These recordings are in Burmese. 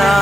နာ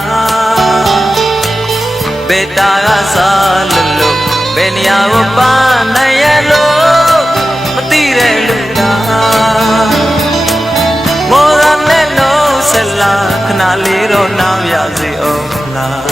ဘေတာကစားလို့လို့ဘယ်နေရာကိုပါနိုင်ရလို့မသိတဲ့လူနာမောရနဲ့လို့ဆက်လာခဏလေးတော့နောက်ရစီအောင်လား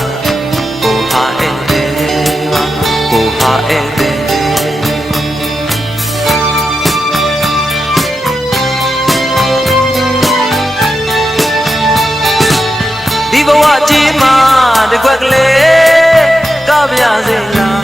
ကွက်ကလေးကပြစေလား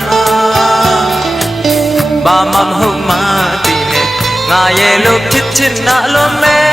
ဘာမှမဟုတ်မှတည်နဲ့ငါရဲ့လို့ဖြစ်ချင်တာအလုံးမဲ့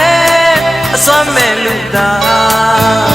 အစွမ်းမဲ့လူသား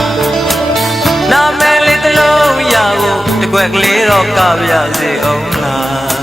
နာမည်လေးတစ်လုံးရဖို့တကွက်ကလေးတော့ကပြစေအောင်လား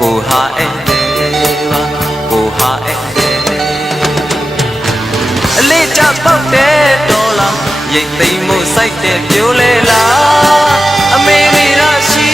ကိုဟာအဲ့တဲ့ ရိတ်သိမ်းမှုစိုက်တဲ့ပြိုးလေလားအမေရီရရှိ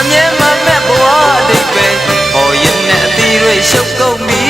အမြဲမှမဲ့ဘဝအတိတ်ပဲဟောရင်နဲ့အသီးတွေရှုပ်ကုန်ပြီ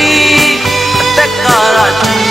အသက်ကာရကြီး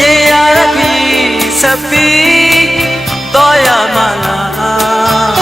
ရေရရပြီဆက်ပြီးတော့ရမလား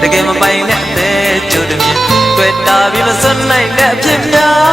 တကယ်မပိုင်တဲ့အသေးကျိုးတမြင်တွေ့တာပြီးမစွန့်နိုင်တဲ့အဖြစ်များ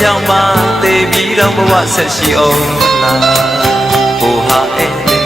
စိတ်မပြောင်းပါတေးပြီးတော့ဘဝဆက်ရှိအောင်မလားဟိုဟာအဲ့ဒီ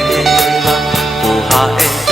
ဟိုဟာအဲ့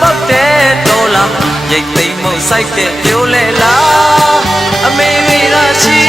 ပောက်တဲ့ဒေါ်လာရိတ်သိမ်းမှုစိုက်တဲ့ပြိုးလေလားအမေရီရရှိ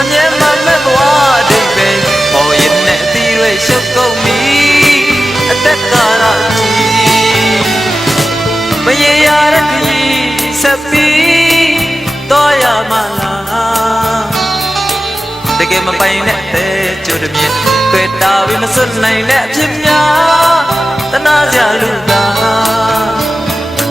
အမြဲမှမဲ့ဘဝအတိတ်ပဲဟောရင်နဲ့အသီးတွေရှုပ်ကုန်ပြီအသက်ကာရကြီးမရေရတဲ့ခရီးဆက်ပြီးတော့ရမလားတကယ်မပိုင်တဲ့ကျိုးတမြင်တွေ့တာပြီးမစွတ်နိုင်တဲ့အဖြစ်များ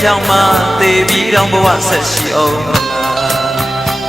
စိတ်မပြောင်းမသေးပြီးတော့ဘဝဆက်ရှိအောင်မလား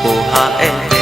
ကိုဟာအဲ့